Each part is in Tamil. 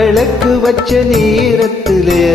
விளக்கு வச்ச நேரத்திலே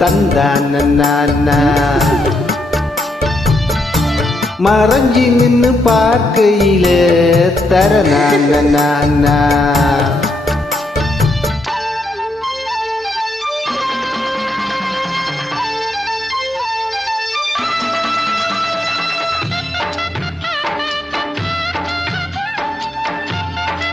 தந்தான் மறைஞ்சி நின்னு பார்க்கையில தரநான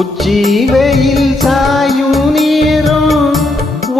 உச்சி வெயில் சாயும் நேரம்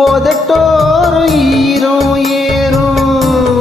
ஓதட்டோரம் ஈரம் ஏறும்.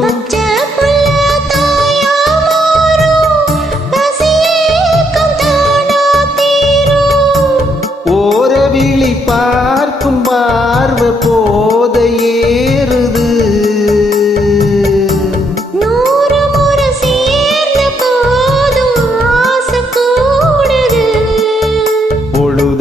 பச்சை புள்ள தாயா மாறும் பசியேக்கம் தானா தீரும். ஓர விழி பார்க்கும் பார்வை போத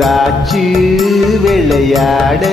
பொழுதாச்சு விளையாட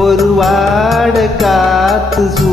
ஒரு வாட காத்து சூ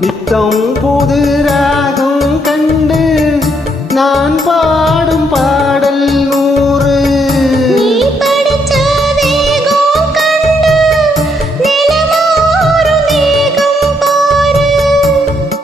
நித்தம் புது ராகம் கண்டு நான் பாடும் பாடல் நூறு.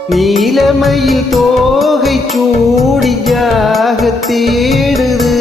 நீலமையில் தோகை சூடி ஜாக தேடுது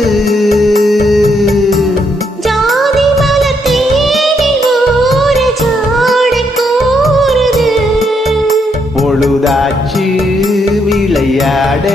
விளையாட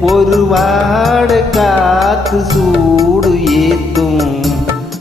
ஒரு வாட காத்து சூடு ஏத்தும்.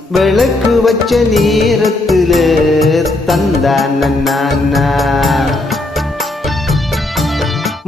விளக்கு வச்ச நேரத்துல தந்தான்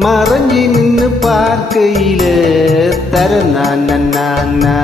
மறைஞ்சி நின்று பார்க்கையில தர நான் நன்னா